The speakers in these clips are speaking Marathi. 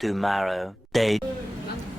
tomorrow. Day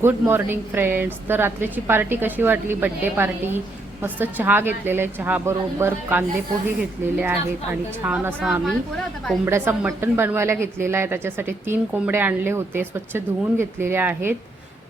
good morning friends तर रात्रीची पार्टी कशी वाटली? बड्डे पार्टी मस्त चहा घेतलेला आहे. चहा बरोबर कांदे पोहे घेतलेले आहेत आणि छान असं आम्ही कोंबड्याचा मटण बनवायला घेतलेला आहे. त्याच्यासाठी तीन कोंबडे आणले होते. स्वच्छ धुवून घेतलेले आहेत.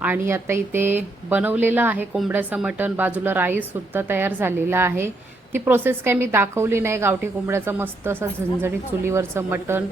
आणि आता इथे बनवलेलं आहे कोंबड्याचं मटण. बाजूला राईस सुद्धा तयार झालेला आहे. ती प्रोसेस काय मी दाखवली नाही. गावठी कोंबड्याचं मस्त असं झणझणीत चुलीवरचं मटण.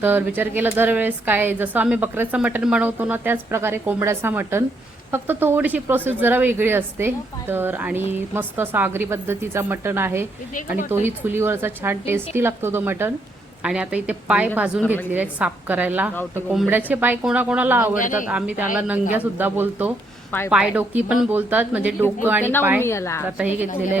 तर विचार केला दरवेळेस काय जसं आम्ही बकऱ्याचं मटण बनवतो ना त्याच प्रकारे कोंबड्याचं मटण. फक्त थोडीशी प्रोसेस जरा वेगळी असते. तर आणि मस्त असा आगरी पद्धतीचा मटण आहे. आणि तोही चुलीवरचा छान टेस्टी लागतो तो मटण. आणि आता इथे पाय भाजून घेतलेले आहेत साफ करायला. तर कोंबड्याचे पाय कोणाकोणाला आवडतात आम्ही त्याला नंग्या सुद्धा बोलतो. पाय डोकी पण बोलतात म्हणजे डोकं आणि पाय. आता हे घेतलेलं आहे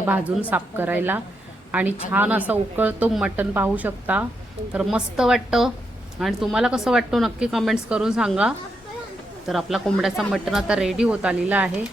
भाजून साफ करायला. आणि छान असं उकळतो मटण पाहू शकता. तर मस्त वाटतं. आणि तुम्हाला कसं वाटतं नक्की कमेंट्स करून सांगा. तर आपला कोंबड्याचा मटण आता रेडी होत आलेला आहे.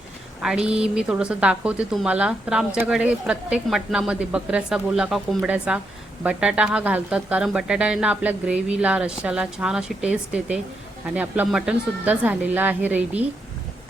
आणि मी थोडंसं दाखवते तुम्हाला. तर आमच्याकडे प्रत्येक मटणामध्ये बकऱ्याचा बोला का कोंबड्याचा बटाटा हा घालतात. कारण बटाट्याने आपल्या ग्रेव्हीला रश्श्याला छान अशी टेस्ट येते. आणि आपलं मटणसुद्धा झालेलं आहे रेडी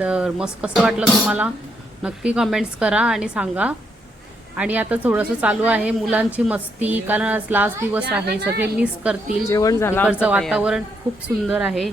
तर मस्त कसं वाटलं तुम्हाला? नक्की कमेंट्स करा आणि सांगा. आणि आता थोडंसं चालू आहे मुलांची मस्ती कारण आज लास्ट दिवस आहे. सगळे मिस करतील. जेवण झालं वातावरण खूप सुंदर आहे.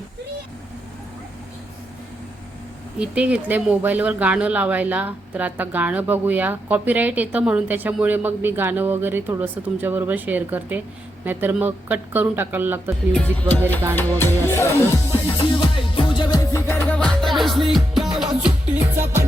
इथे घेतले मोबाईलवर गाणं लावायला. तर आता गाणं बघूया. कॉपीराईट येतं म्हणून त्याच्यामुळे मग मी गाणं वगैरे थोडंसं तुमच्याबरोबर शेअर करते. नाहीतर मग कट करून टाकायला लागतात म्युझिक वगैरे गाणं वगैरे असतं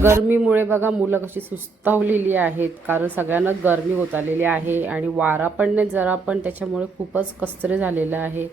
गरमीमुळे बघा मुलं कशी सुस्तावलेली आहेत. कारण सगळ्यांना गरमी होत आलेली आहे आणि वारा पण नाही जरा पण. त्याच्यामुळे खूपच कचरे झालेलं आहे.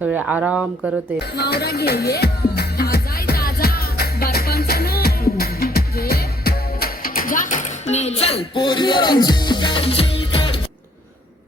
सगळे आराम करत आहे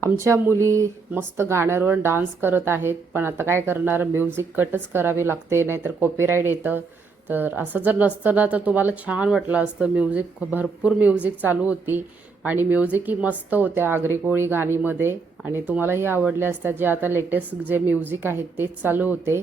आमच्या मुली मस्त गाण्यावर डान्स करत आहेत. पण आता काय करणार? म्युझिक कटच करावी लागते नाहीतर कॉपीराईट येतं. तर असं जर नसतं ना तर तुम्हाला छान वाटलं असतं. म्युझिक भरपूर म्युझिक चालू होती आणि म्युझिकही मस्त होत्या आगरी कोळी गाणीमध्ये. आणि तुम्हालाही आवडले असतात जे आता लेटेस्ट जे म्युझिक आहेत तेच चालू होते.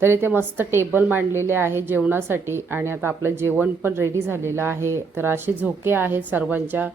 तर इथे मस्त टेबल मांडलेले आहे जेवणासाठी. आणि आता आपलं जेवण पण रेडी झालेलं आहे. तर असे झोके आहेत सर्वांच्या.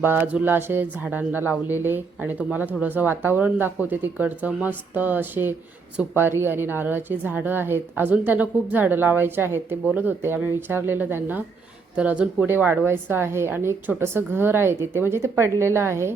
बाजूला असे झाडांना लावलेले आणि तुम्हाला थोडंसं वातावरण दाखवते तिकडचं. मस्त असे सुपारी आणि नारळाची झाडं आहेत. अजून त्यांना खूप झाडं लावायचे आहेत ते बोलत होते. आम्ही विचारलेलं त्यांना. तर अजून पुढे वाढवायचं आहे आणि एक छोटंसं घर आहे तिथे. म्हणजे ते पडलेलं आहे.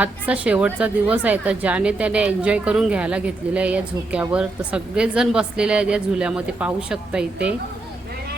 आजचा शेवटचा दिवस आहे तर ज्याने त्याने एन्जॉय करून घ्यायला घेतलेलं आहे या झोक्यावर. तर सगळेजण बसलेले आहेत या झुल्यामध्ये पाहू शकता इथे.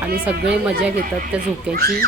आणि सगळे मजा घेतात त्या झोक्याची.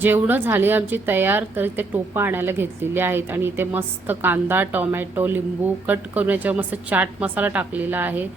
जेवढं झाली आमची तयार तर इथे टोपं आणायला घेतलेली आहेत. आणि इथे मस्त कांदा टोमॅटो लिंबू कट करून याच्यावर मस्त चाट मसाला टाकलेला आहे.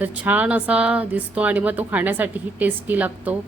तर छान असा दिसतो आणि मग तो खाण्यासाठीही टेस्टी लागतो.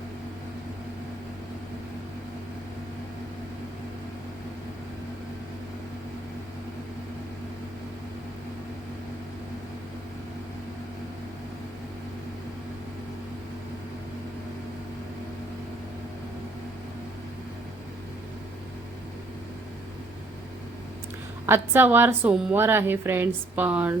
आजचा वार सोमवार आहे फ्रेंड्स पण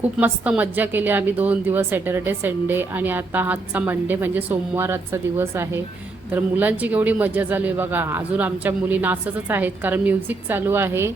खूप मस्त मज्जा केली आम्ही दोन दिवस सॅटरडे संडे आणि आता आजचा मंडे म्हणजे सोमवार आजचा दिवस आहे. तर मुलांची केवढी मज्जा चालू आहे बघा. अजून आमच्या मुली नाचतच आहेत कारण म्युझिक चालू आहे.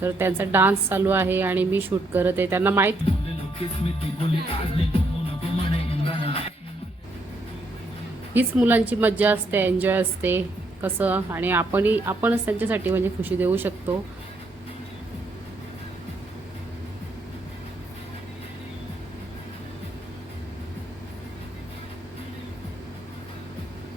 तर त्यांचा डान्स चालू आहे आणि मी शूट करत आहे. त्यांना माहीत हीच मुलांची मज्जा असते एन्जॉय असते. कसं? आणि आपणही आपणच त्यांच्यासाठी म्हणजे खुशी देऊ शकतो.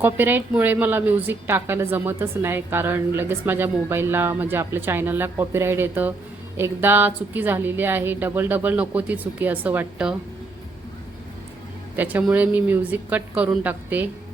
कॉपीराईटमुळे मला म्युझिक टाकायला जमतच नाही. कारण लगेच माझ्या मोबाईलला म्हणजे आपल्या चॅनलला कॉपीराईट येतं. एकदा चुकी झालेली आहे डबल डबल नको ती चुकी असं वाटतं. त्याच्यामुळे मी म्युझिक कट करून टाकते.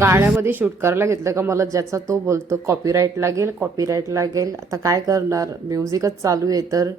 गाण्यामध्ये शूट करायला घेतलं का मला? ज्याचा तो बोलतो कॉपीराईट लागेल कॉपीराईट लागेल. आता काय करणार? म्युझिकच चालू आहे तर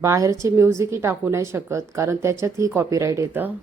बाहेरचे म्युझिकही टाकू नाही शकत कारण त्याच्यातही कॉपीराईट येतं.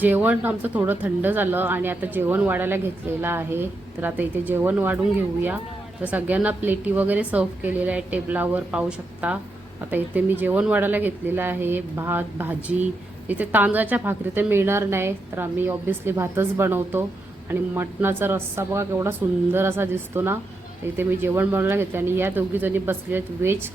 जेवण आमचं थोडं थंड झालं आणि आता जेवण वाढायला घेतलेलं आहे. तर आता इथे जेवण वाढून घेऊया. तर सगळ्यांना प्लेटी वगैरे सर्व केलेल्या आहेत टेबलावर पाहू शकता. आता इथे मी जेवण वाढायला घेतलेलं आहे. भात भाजी. इथे तांदळाच्या भाकरी तर मिळणार नाही. तर आम्ही ऑब्विसली भातच बनवतो. आणि मटणाचा रस्सा बघा केवढा सुंदर असा दिसतो ना. तर इथे मी जेवण बनवायला घेतलं आणि या दोघीजणी बसले आहेत व्हेज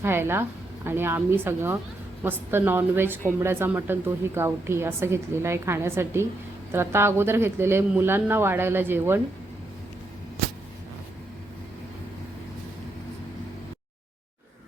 खायला. आणि आम्ही सगळं मस्त नॉनव्हेज कोंबड्याचा मटण तोही गावठी असं घेतलेलं आहे खाण्यासाठी. तर आता अगोदर घेतलेलं आहे मुलांना वाढायला जेवण.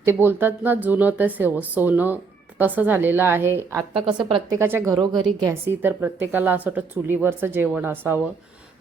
ते बोलतात ना जुनं ते सेव सोनं. तसं झालेलं आहे. आत्ता कसं प्रत्येकाच्या घरोघरी घ्यासी तर प्रत्येकाला असं वाटतं चुलीवरचं जेवण असावं.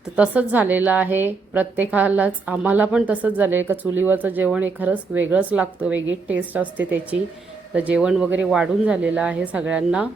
तर तसंच झालेलं आहे. प्रत्येकालाच आम्हाला पण तसंच झालं आहे का चुलीवरचं जेवण हे खरंच वेगळंच लागतं वेगळी टेस्ट असते त्याची. तर जेवण वगैरे वाढून झालेलं आहे सगळ्यांना.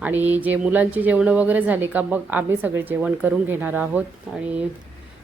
आणि जे मुलांची जेवणं वगैरे झाली का मग आम्ही सगळे जेवण करून घेणार आहोत. आणि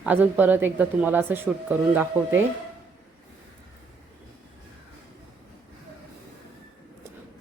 अजून परत एकदा तुम्हाला असं शूट करून दाखवते.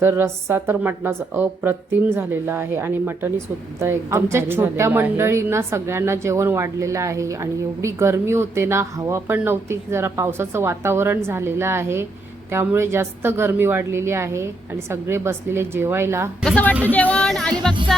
तर रस्सा तर मटणाचा अप्रतिम झालेला आहे आणि मटणी सुद्धा एकदम आमच्या छोट्या. मंडळींना सगळ्यांना जेवण वाढलेलं आहे आणि एवढी गरमी होते ना हवा पण नव्हती जरा पावसाचं वातावरण झालेलं आहे. त्यामुळे जास्त गरमी वाढलेली आहे आणि सगळे बसलेले जेवायला. कसं वाटतं जेवण? अलिबागचा?